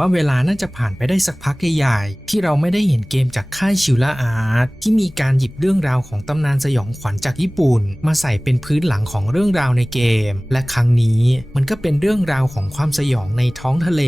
ว่าเวลาน่าจะผ่านไปได้สักพักใหญ่ๆที่เราไม่ได้เห็นเกมจากค่ายชิลล่าอาร์ตที่มีการหยิบเรื่องราวของตำนานสยองขวัญจากญี่ปุ่น มาใส่เป็นพื้นหลังของเรื่องราวในเกม และครั้งนี้มันก็เป็นเรื่องราวของความสยองในท้องทะเล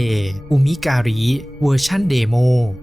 อุมิการิเวอร์ชันเดโม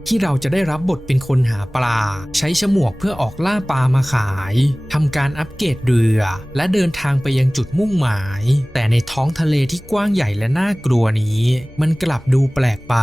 ที่เราจะได้รับบทเป็นคนหาปลา ใช้ฉมวกเพื่อออกล่าปลามาขายทำการอัปเกรดเรือ และเดินทางไปยังจุดมุ่งหมาย แต่ในท้องทะเลที่กว้างใหญ่และน่ากลัวนี้ มันกลับดูแปลกไป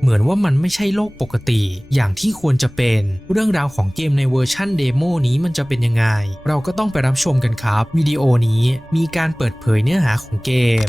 เหมือนว่ามันไม่ใช่โลกปกติ อย่างที่ควรจะเป็น เรื่องราวของเกมในเวอร์ชั่นเดโมนี้มันจะเป็นยังไง เราก็ต้องไปรับชมกันครับวิดีโอนี้มีการเปิดเผยเนื้อหาของเกม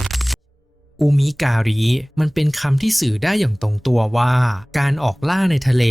อูมิการิมันเป็นคำที่สื่อได้อย่างตรงตัวว่า การออกล่าในทะเล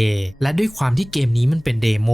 และด้วยความที่เกมนี้มันเป็นเดโม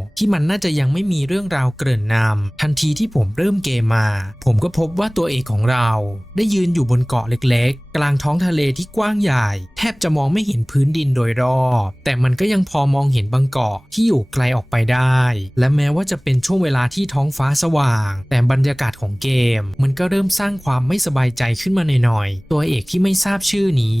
ที่มันน่าจะยังไม่มีเรื่องราวเกริ่นนำทันทีที่ผมเริ่มเกมมา ผมก็พบว่าตัวเอกของเรา ได้ยืนอยู่บนเกาะเล็ก กลางท้องทะเลที่กว้างใหญ่ แทบจะมองไม่เห็นพื้นดินโดยรอบ แต่มันก็ยังพอมองเห็นบางเกาะที่อยู่ไกลออกไปได้ และแม้ว่าจะเป็นช่วงเวลาที่ท้องฟ้าสว่าง แต่บรรยากาศของเกม มันก็เริ่มสร้างความไม่สบายใจขึ้นมาหน่อยๆตัวเอกที่ไม่ทราบชื่อนี้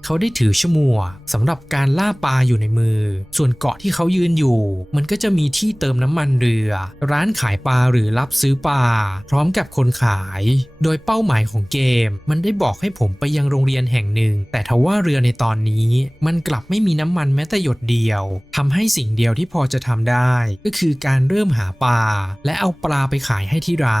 เขาได้ถือชมวกสำหรับการล่าปลาอยู่ในมือ ส่วนเกาะที่เขายืนอยู่ มันก็จะมีที่เติมน้ำมันเรือ ร้านขายปลาหรือรับซื้อปลาพร้อมกับคนขาย โดยเป้าหมายของเกม มันได้บอกให้ผมไปยังโรงเรียนแห่งหนึ่ง แต่ทว่าเรือในตอนนี้มันกลับไม่มีน้ำมันแม้แต่หยดเดียวทำให้สิ่งเดียวที่พอจะทำได้ ก็คือการเริ่มหาปลา และเอาปลาไปขายให้ที่ร้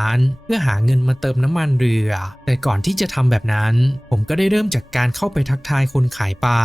าน เพื่อหาเงินมาเติมน้ำมันเรือ แต่ก่อนที่จะทำแบบนั้น ผมก็ได้เริ่มจากการเข้าไปทักทายคนขายปลา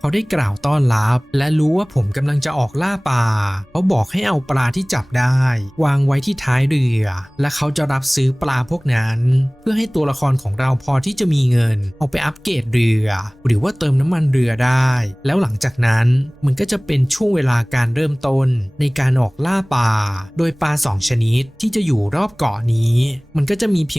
เขาได้กล่าวต้อนรับ และรู้ว่าผมกำลังจะออกล่าปลาเขาบอกให้เอาปลาที่จับได้ วางไว้ที่ท้ายเรือ และเขาจะรับซื้อปลาพวกนั้น เพื่อให้ตัวละครของเราพอที่จะมีเงิน เอาไปอัปเกรดเรือ หรือว่าเติมน้ำมันเรือได้ แล้วหลังจากนั้นมันก็จะเป็นช่วงเวลาการเริ่มต้นในการออกล่าปลา โดยปลาสองชนิดที่จะอยู่รอบเกาะนี้ มันก็จะมีเพี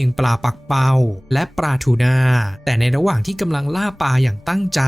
ยงปลาปักเป้า และปลาทูน่า แต่ในระหว่างที่กำลังล่าปลาอย่างตั้งใจ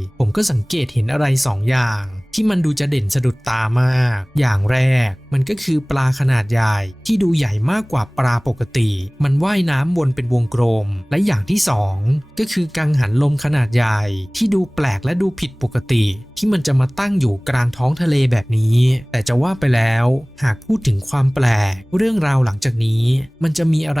ผมก็สังเกตเห็นอะไรสองอย่าง ที่มันดูจะเด่นสะดุดตามาก อย่างแรก มันก็คือปลาขนาดใหญ่ที่ดูใหญ่มากกว่าปลาปกติ มันว่ายน้ำวนเป็นวงกลม และอย่างที่สองก็คือกังหันลมขนาดใหญ่ที่ดูแปลกและดูผิดปกติ ที่มันจะมาตั้งอยู่กลางท้องทะเลแบบนี้ แต่จะว่าไปแล้ว หากพูดถึงความแปลก เรื่องราวหลังจากนี้ มันจะมีอะไร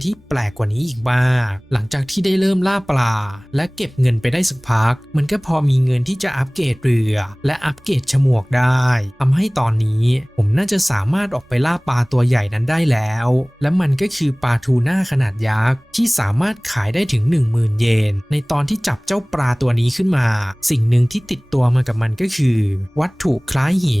ที่แปลกกว่านี้อีกบ้างหลังจากที่ได้เริ่มล่าปลา และเก็บเงินไปได้สักพัก มันก็พอมีเงินที่จะอัปเกรดเรือ และอัปเกรดฉมวกได้ทำให้ตอนนี้ผมน่าจะสามารถออกไปล่าปลาตัวใหญ่นั้นได้แล้ว และมันก็คือปลาทูน่าขนาดยักษ์ที่สามารถขายได้ถึง 10,000 เยน ในตอนที่จับเจ้าปลาตัวนี้ขึ้นมา สิ่งหนึ่งที่ติดตัวมากับมันก็คือ วัตถุคล้ายหิ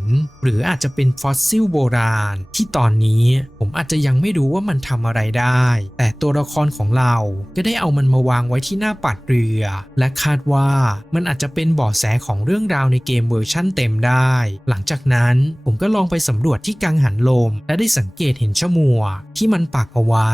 น หรืออาจจะเป็นฟอสซิลโบราณ ที่ตอนนี้ผมอาจจะยังไม่รู้ว่ามันทำอะไรได้ แต่ตัวละครของเราก็ได้เอามันมาวางไว้ที่หน้าปัดเรือ และคาดว่ามันอาจจะเป็นเบาะแสของเรื่องราวในเกมเวอร์ชั่นเต็มได้ หลังจากนั้นผมก็ลองไปสำรวจที่กังหันลม และได้สังเกตเห็นชมัว ที่มันปักเอาไว้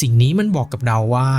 สิ่งนี้มันบอกกับเราว่า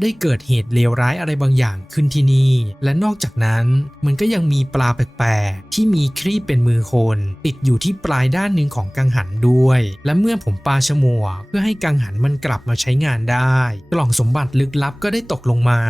ได้เกิดเหตุเลวร้ายอะไรบางอย่างขึ้นที่นี่ และนอกจากนั้นมันก็ยังมีปลาแปลกๆที่มีครีบเป็นมือคน ติดอยู่ที่ปลายด้านหนึ่งของกังหันด้วย และเมื่อผมปาชมัว เพื่อให้กังหันมันกลับมาใช้งานได้ กล่องสมบัติลึกลับก็ได้ตกลงมา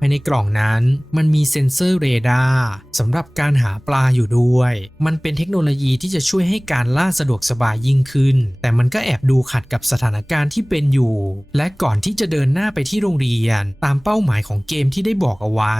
ภายในกล่องนั้นมันมีเซ็นเซอร์เรดาร์สำหรับการหาปลาอยู่ด้วยมันเป็นเทคโนโลยีที่จะช่วยให้การล่าสะดวกสบายยิ่งขึ้น แต่มันก็แอบดูขัดกับสถานการณ์ที่เป็นอยู่ และก่อนที่จะเดินหน้าไปที่โรงเรียน ตามเป้าหมายของเกมที่ได้บอกเอาไว้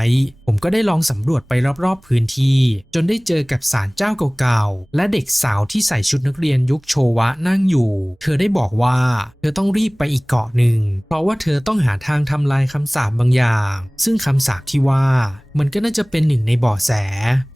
ผมก็ได้ลองสำรวจไปรอบๆพื้นที่ จนได้เจอกับศาลเจ้าเก่าๆ และเด็กสาวที่ใส่ชุดนักเรียนยุคโชวะนั่งอยู่ เธอได้บอกว่า เธอต้องรีบไปอีกเกาะหนึ่ง เพราะว่าเธอต้องหาทางทำลายคำสาปบางอย่าง ซึ่งคำสาปที่ว่า มันก็น่าจะเป็นหนึ่งในบาะแส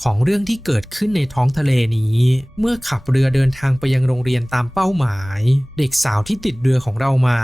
ของเรื่องที่เกิดขึ้นในท้องทะเลนี้ เมื่อขับเรือเดินทางไปยังโรงเรียนตามเป้าหมาย เด็กสาวที่ติดเรือของเรามา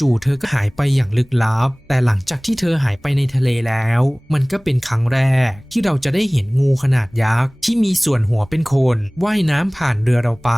จู่ๆเธอก็หายไปอย่างลึกลับ แต่หลังจากที่เธอหายไปในทะเลแล้ว มันก็เป็นครั้งแรก ที่เราจะได้เห็นงูขนาดยักษ์ที่มีส่วนหัวเป็นคนว่ายน้ำผ่านเรือเราไป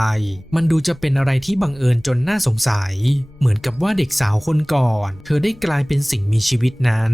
มันดูจะเป็นอะไรที่บังเอิญจนน่าสงสัย เหมือนกับว่าเด็กสาวคนก่อน เธอได้กลายเป็นสิ่งมีชีวิตนั้น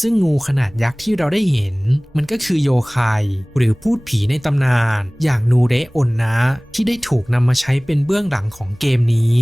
ซึ่งงูขนาดยักษ์ที่เราได้เห็น มันก็คือโยคายหรือพูดผีในตำนานอย่างนูเระอนนะที่ได้ถูกนำมาใช้เป็นเบื้องหลังของเกมนี้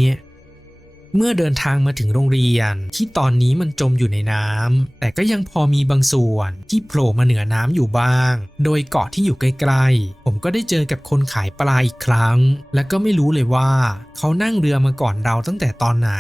เมื่อเดินทางมาถึงโรงเรียนที่ตอนนี้มันจมอยู่ในน้ำแต่ก็ยังพอมีบางส่วนที่โผล่มาเหนือน้ำอยู่บ้าง โดยเกาะที่อยู่ใกล้ๆ ผมก็ได้เจอกับคนขายปลาอีกครั้ง และก็ไม่รู้เลยว่า เขานั่งเรือมาก่อนเราตั้งแต่ตอนไหน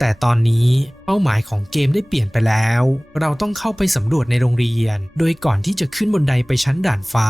แต่ตอนนี้ เป้าหมายของเกมได้เปลี่ยนไปแล้ว เราต้องเข้าไปสำรวจในโรงเรียน โดยก่อนที่จะขึ้นบนไดไปชั้นด่านฟ้า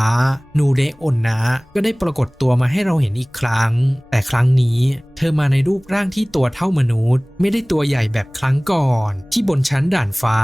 นูเรโอนนะ ก็ได้ปรากฏตัวมาให้เราเห็นอีกครั้ง แต่ครั้งนี้เธอมาในรูปร่างที่ตัวเท่ามนุษย์ ไม่ได้ตัวใหญ่แบบครั้งก่อน ที่บนชั้นด่านฟ้า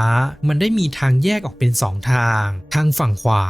มันได้มีทางแยกออกเป็นสองทาง ทางฝั่งขวา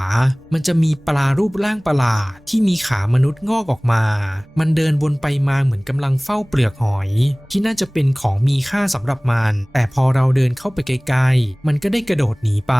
มันจะมีปลารูปร่างประหลาดที่มีขามนุษย์งอกออกมา มันเดินวนไปมาเหมือนกำลังเฝ้าเปลือกหอย ที่น่าจะเป็นของมีค่าสำหรับมันแต่พอเราเดินเข้าไปใกลๆ มันก็ได้กระโดดหนีไป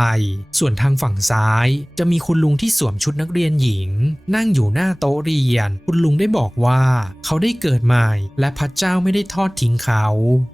ส่วนทางฝั่งซ้าย จะมีคุณลุงที่สวมชุดนักเรียนหญิง นั่งอยู่หน้าโต๊ะเรียน คุณลุงได้บอกว่า เขาได้เกิดใหม่ และพระเจ้าไม่ได้ทอดทิ้งเขา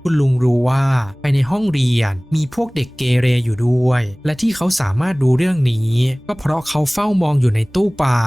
คุณลุงรู้ว่าภายในห้องเรียนมีพวกเด็กเกเรอยู่ด้วย และที่เขาสามารถรู้เรื่องนี้ ก็เพราะเขาเฝ้ามองอยู่ในตู้ปลา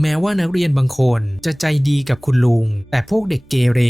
แม้ว่านักเรียนบางคนจะใจดีกับคุณลุง แต่พวกเด็กเกเร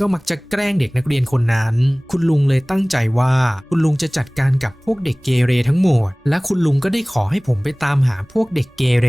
ก็มักจะแกล้งเด็กนักเรียนคนนั้น คุณลุงเลยตั้งใจว่า คุณลุงจะจัดการกับพวกเด็กเกเรทั้งหมด และคุณลุงก็ได้ขอให้ผมไปตามหาพวกเด็กเกเร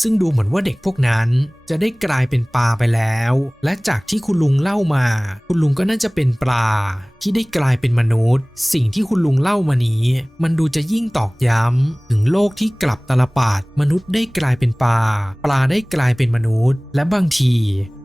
ซึ่งดูเหมือนว่าเด็กพวกนั้น จะได้กลายเป็นปลาไปแล้ว และจากที่คุณลุงเล่ามา คุณลุงก็น่าจะเป็นปลา ที่ได้กลายเป็นมนุษย์ สิ่งที่คุณลุงเล่ามานี้ มันดูจะยิ่งตอกย้ำ ถึงโลกที่กลับตลปัดมนุษย์ได้กลายเป็นปลา ปลาได้กลายเป็นมนุษย์ และบางที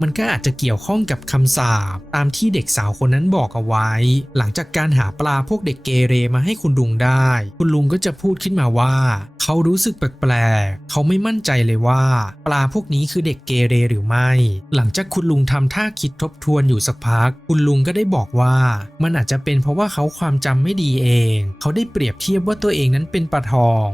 มันก็อาจจะเกี่ยวข้องกับคำสาปตามที่เด็กสาวคนนั้นบอกเอาไว้ หลังจากการหาปลาพวกเด็กเกเรมาให้คุณลุงได้ คุณลุงก็จะพูดขึ้นมาว่า เขารู้สึกแปลกๆเขาไม่มั่นใจเลยว่า ปลาพวกนี้คือเด็กเกเรหรือไม่ หลังจากคุณลุงทำท่าคิดทบทวนอยู่สักพัก คุณลุงก็ได้บอกว่า มันอาจจะเป็นเพราะว่าเขาความจำไม่ดีเอง เขาได้เปรียบเทียบว่าตัวเองนั้นเป็นปลาทอง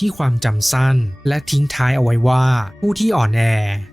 ที่ความจำสั้น และทิ้งท้ายเอาไว้ว่า ผู้ที่อ่อนแอ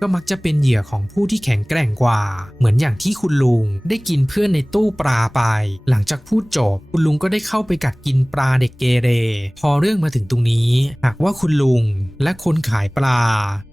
ก็มักจะเป็นเหยื่อของผู้ที่แข็งแกร่งกว่า เหมือนอย่างที่คุณลุงได้กินเพื่อนในตู้ปลาไป หลังจากพูดจบ คุณลุงก็ได้เข้าไปกัดกินปลาเด็กเกเร พอเรื่องมาถึงตรงนี้ หากว่าคุณลุงและคนขายปลา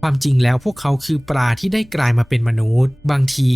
ความจริงแล้วพวกเขาคือปลาที่ได้กลายมาเป็นมนุษย์ บางที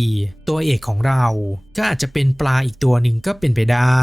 ตัวเอกของเรา ก็อาจจะเป็นปลาอีกตัวหนึ่งก็เป็นไปได้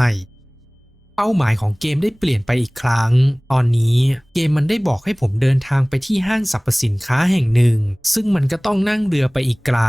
เป้าหมายของเกมได้เปลี่ยนไปอีกครั้ง ตอนนี้เกมมันได้บอกให้ผมเดินทางไปที่ห้างสรรพสินค้าแห่งหนึ่ง ซึ่งมันก็ต้องนั่งเรือไปอีกไกล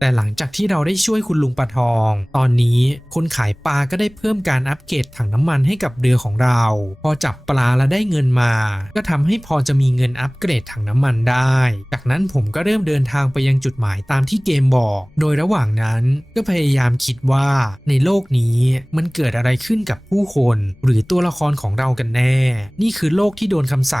แต่หลังจากที่เราได้ช่วยคุณลุงปลาทอง ตอนนี้คนขายปลาก็ได้เพิ่มการอัปเกรดถังน้ำมันให้กับเรือของเรา พอจับปลาแล้วได้เงินมา ก็ทำให้พอจะมีเงินอัปเกรดถังน้ำมันได้ จากนั้นผมก็เริ่มเดินทางไปยังจุดหมายตามที่เกมบอก โดยระหว่างนั้นก็พยายามคิดว่าในโลกนี้มันเกิดอะไรขึ้นกับผู้คนหรือตัวละครของเรากันแน่ นี่คือโลกที่โดนคำสา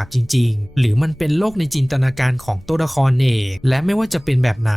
ปจริง ๆ หรือมันเป็นโลกในจินตนาการของตัวละครเองและไม่ว่าจะเป็นแบบไหน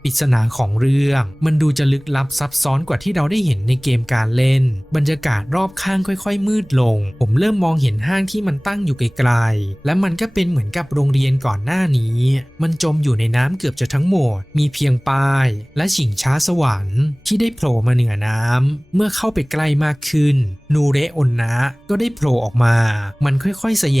ปริศนาของเรื่อง มันดูจะลึกลับซับซ้อนกว่าที่เราได้เห็นในเกมการเล่น บรรยากาศรอบข้างค่อย ๆ มืดลง ผมเริ่มมองเห็นห้างที่มันตั้งอยู่ไกลๆและมันก็เป็นเหมือนกับโรงเรียนก่อนหน้านี้ มันจมอยู่ในน้ำเกือบจะทั้งหมด มีเพียงป้าย และฉิงช้าสวรรค์ที่ได้โผล่มาเหนือน้ำเมื่อเข้าไปใกล้มากขึ้น นูเรโอนนะก็ได้โผล่ออกมา มันค่อยๆ แสย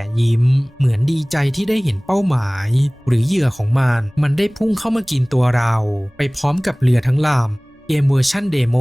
ะยิ้ม เหมือนดีใจที่ได้เห็นเป้าหมาย หรือเหยื่อของมัน มันได้พุ่งเข้ามากินตัวเรา ไปพร้อมกับเรือทั้งลำ เกมเวอร์ชันเดโม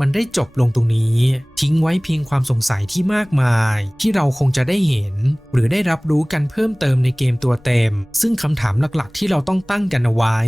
มันได้จบลงตรงนี้ ทิ้งไว้เพียงความสงสัยที่มากมาย ที่เราคงจะได้เห็น หรือได้รับรู้กันเพิ่มเติมในเกมตัวเต็ม ซึ่งคำถามหลักๆ ที่เราต้องตั้งกันเอาไว้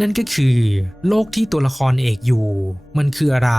นั่นก็คือ โลกที่ตัวละครเอกอยู่ มันคืออะไร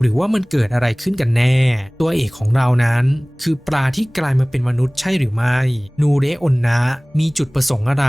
หรือว่ามันเกิดอะไรขึ้นกันแน่ ตัวเอกของเรานั้น คือปลาที่กลายมาเป็นมนุษย์ใช่หรือไม่ นูเรโอนนะ มีจุดประสงค์อะไร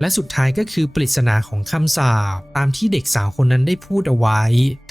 และสุดท้ายก็คือปริศนาของคำสาปตามที่เด็กสาวคนนั้นได้พูดเอาไว้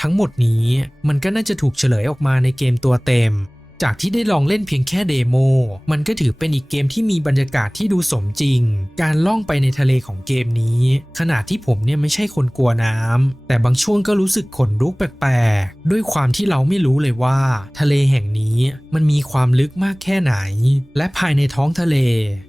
ทั้งหมดนี้มันก็น่าจะถูกเฉลยออกมาในเกมตัวเต็ม จากที่ได้ลองเล่นเพียงแค่เดโม มันก็ถือเป็นอีกเกมที่มีบรรยากาศที่ดูสมจริง การล่องไปในทะเลของเกมนี้ขนาดที่ผมเนี่ยไม่ใช่คนกลัวน้ำแต่บางช่วงก็รู้สึกขนลุกแปลกๆ ด้วยความที่เราไม่รู้เลยว่า ทะเลแห่งนี้มันมีความลึกมากแค่ไหน และภายในท้องทะเล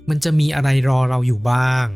มันจะมีอะไรรอเราอยู่บ้าง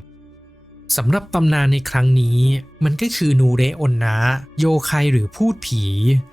สำหรับตำนานในครั้งนี้ มันก็คือนูเรโอนนะ โยไคหรือพูดผี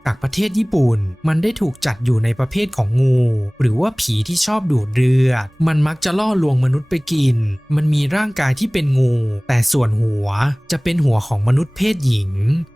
จากประเทศญี่ปุ่น มันได้ถูกจัดอยู่ในประเภทของงู หรือว่าผีที่ชอบดูดเลือด มันมักจะล่อลวงมนุษย์ไปกิน มันมีร่างกายที่เป็นงู แต่ส่วนหัวจะเป็นหัวของมนุษย์เพศหญิง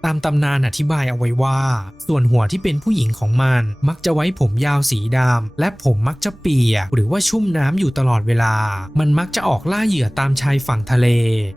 ตามตำนานอธิบายเอาไว้ว่า ส่วนหัวที่เป็นผู้หญิงของมัน มักจะไว้ผมยาวสีดำและผมมักจะเปียกหรือว่าชุ่มน้ำอยู่ตลอดเวลา มันมักจะออกล่าเหยื่อตามชายฝั่งทะเล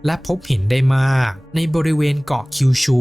และพบเห็นได้มาก ในบริเวณเกาะคิวชู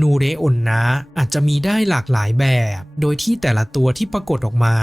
นูเรโอนนะอาจจะมีได้หลากหลายแบบ โดยที่แต่ละตัวที่ปรากฏออกมา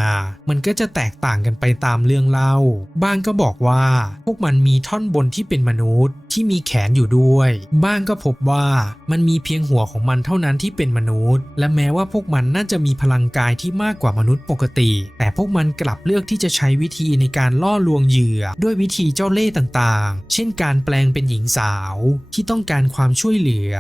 มันก็จะแตกต่างกันไปตามเรื่องเล่า บ้างก็บอกว่าพวกมันมีท่อนบนที่เป็นมนุษย์ ที่มีแขนอยู่ด้วย บ้างก็พบว่ามันมีเพียงหัวของมันเท่านั้นที่เป็นมนุษย์ และแม้ว่าพวกมันน่าจะมีพลังกายที่มากกว่ามนุษย์ปกติ แต่พวกมันกลับเลือกที่จะใช้วิธีในการล่อลวงเหยื่อ ด้วยวิธีเจ้าเล่ห์ต่างๆ เช่นการแปลงเป็นหญิงสาวที่ต้องการความช่วยเหลือ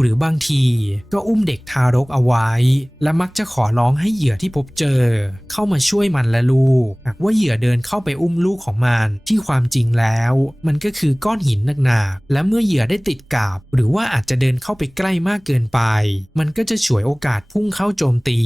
หรือบางทีก็อุ้มเด็กทารกเอาไว้ และมักจะขอร้องให้เหยื่อที่พบเจอ เข้ามาช่วยมันและลูกหากว่าเหยื่อเดินเข้าไปอุ้มลูกของมันที่ความจริงแล้ว มันก็คือก้อนหินหนักๆและเมื่อเหยื่อได้ติดกับหรือว่าอาจจะเดินเข้าไปใกล้มากเกินไป มันก็จะฉวยโอกาสพุ่งเข้าโจมตี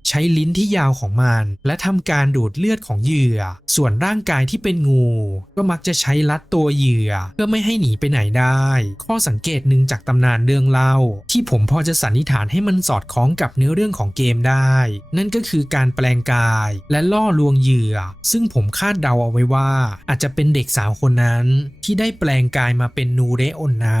ใช้ลิ้นที่ยาวของมัน และทำการดูดเลือดของเหยื่อ ส่วนร่างกายที่เป็นงู ก็มักจะใช้ลัดตัวเหยื่อ เพื่อไม่ให้หนีไปไหนได้ ข้อสังเกตหนึ่งจากตำนานเรื่องเล่า ที่ผมพอจะสันนิษฐานให้มันสอดคล้องกับเนื้อเรื่องของเกมได้ นั่นก็คือการแปลงกาย และล่อลวงเหยื่อ ซึ่งผมคาดเดาเอาไว้ว่า อาจจะเป็นเด็กสาวคนนั้น ที่ได้แปลงกายมาเป็นนูเรโอนนะ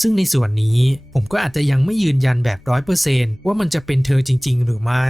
ซึ่งในส่วนนี้ผมก็อาจจะยังไม่ยืนยันแบบร้อยเปอร์เซนต์ว่ามันจะเป็นเธอจริง ๆ หรือไม่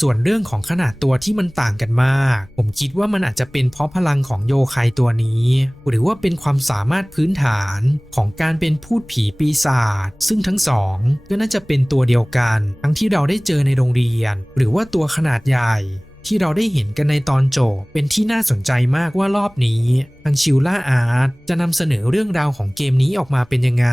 ส่วนเรื่องของขนาดตัวที่มันต่างกันมาก ผมคิดว่ามันอาจจะเป็นเพราะพลังของโยไคตัวนี้ หรือว่าเป็นความสามารถพื้นฐานของการเป็นพูดผีปีศาจซึ่งทั้งสองก็น่าจะเป็นตัวเดียวกัน ทั้งที่เราได้เจอในโรงเรียน หรือว่าตัวขนาดใหญ่ ที่เราได้เห็นกันในตอนโจบเป็นที่น่าสนใจมากว่ารอบนี้ทางชิวล่าอาร์ตจะนำเสนอเรื่องราวของเกมนี้ออกมาเป็นยังไง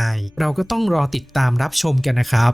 เราก็ต้องรอติดตามรับชมกันนะครับ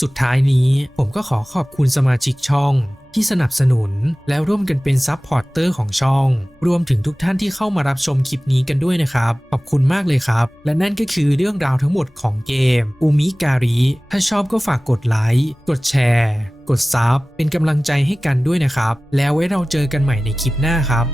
สุดท้ายนี้ผมก็ขอขอบคุณสมาชิกช่อง ที่สนับสนุน แล้วร่วมกันเป็นซับพอร์เตอร์ของช่อง รวมถึงทุกท่านที่เข้ามารับชมคลิปนี้กันด้วยนะครับ ขอบคุณมากเลยครับ และนั่นก็คือเรื่องราวทั้งหมดของเกมอูมิการิถ้าชอบก็ฝากกดไลค์กดแชร์กดซับเป็นกำลังใจให้กันด้วยนะครับ แล้วไว้เราเจอกันใหม่ในคลิปหน้าครับ